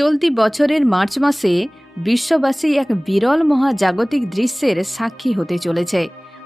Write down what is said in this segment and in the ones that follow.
চলতি বছরের মার্চ মাসে বিশ্ববাসী এক বিরল মহাজাগতিক দৃশ্যের সাক্ষী হতে চলেছে।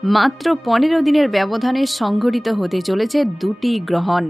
মাত্র পনেরো দিনের ব্যবধানে সংঘটিত হতে চলেছে দুটি গ্রহণ।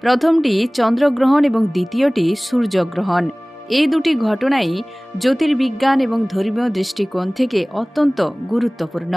প্রথমটি চন্দ্রগ্রহণ এবং দ্বিতীয়টি সূর্যগ্রহণ। এই দুটি ঘটনাই জ্যোতির্বিজ্ঞান এবং ধর্মীয় দৃষ্টিকোণ থেকে অত্যন্ত গুরুত্বপূর্ণ।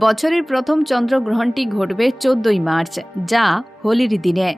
বছরের প্রথম চন্দ্রগ্রহণটি ঘটবে চোদ্দই মার্চ, যা হোলির দিনে।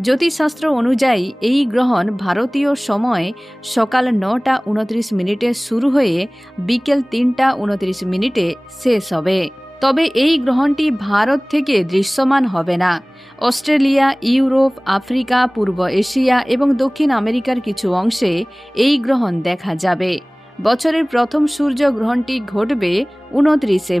জ্যোতিষশাস্ত্র অনুযায়ী এই গ্রহণ ভারতীয় সময় সকাল নটা উনত্রিশ মিনিটে শুরু হয়ে বিকেল তিনটা উনত্রিশ মিনিটে শেষ হবে। তবে এই গ্রহণটি ভারত থেকে দৃশ্যমান হবে না। অস্ট্রেলিয়া, ইউরোপ, আফ্রিকা, পূর্ব এশিয়া এবং দক্ষিণ আমেরিকার কিছু অংশে এই গ্রহণ দেখা যাবে। বছরের প্রথম সূর্য গ্রহণটি ঘটবে উনত্রিশে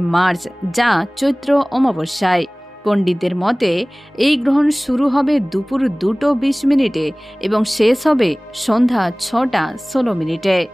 মার্চ, যা চৈত্র অমাবস্যায়। পণ্ডিতদের মতে, এই গ্রহণ শুরু হবে দুপুর দুটো বিশ মিনিটে এবং শেষ হবে সন্ধ্যা ছটা ষোলো মিনিটে।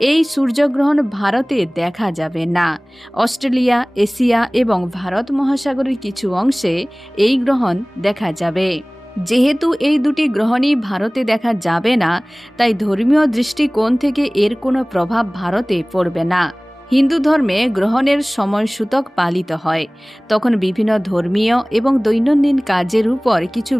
এই সূর্যগ্রহণ ভারতে দেখা যাবে না। অস্ট্রেলিয়া, এশিয়া এবং ভারত মহাসাগরের কিছু অংশে এই গ্রহণ দেখা যাবে। যেহেতু এই দুটি গ্রহণই ভারতে দেখা যাবে না, তাই ধর্মীয় দৃষ্টিকোণ থেকে এর কোনো প্রভাব ভারতে পড়বে না। হিন্দু ধর্মে গ্রহণের সময় সূতক পালিত হয়। তখন বিভিন্ন ধর্মীয় এবং দৈনন্দিন কাজের উপর কিছু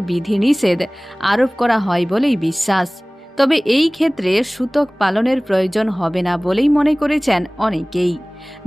বিধিনিষেধ আরোপ করা হয় বলেই বিশ্বাস। তবে এই ক্ষেত্রে সূতক পালনের প্রয়োজন হবে না বলেই মনে করেছেন অনেকেই।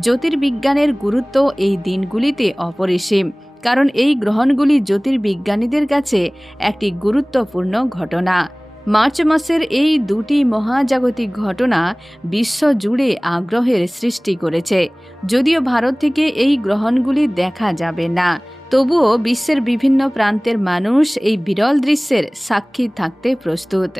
জ্যোতির্বিজ্ঞানের গুরুত্ব এই দিনগুলিতে অপরিসীম, কারণ এই গ্রহণগুলি জ্যোতির্বিজ্ঞানীদের কাছে একটি গুরুত্বপূর্ণ ঘটনা। মার্চ মাসের এই দুটি মহাজাগতিক ঘটনা বিশ্ব জুড়ে আগ্রহের সৃষ্টি করেছে। যদিও ভারত থেকে এই গ্রহণগুলি দেখা যাবে না, তবুও বিশ্বের বিভিন্ন প্রান্তের মানুষ এই বিরল দৃশ্যের সাক্ষী থাকতে প্রস্তুত।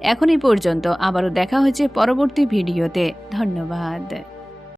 এখনই পর্যন্ত আবারও দেখা হয়েছে পরবর্তী ভিডিওতে। ধন্যবাদ।